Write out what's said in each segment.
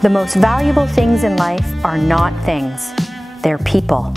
The most valuable things in life are not things, they're people.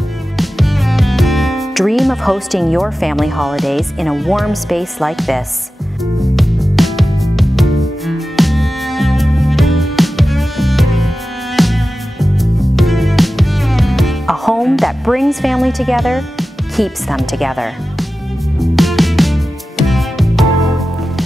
Dream of hosting your family holidays in a warm space like this. A home that brings family together, keeps them together.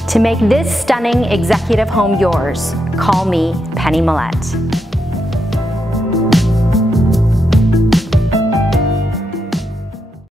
To make this stunning executive home yours, call me Penny Maillette.